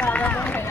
大家。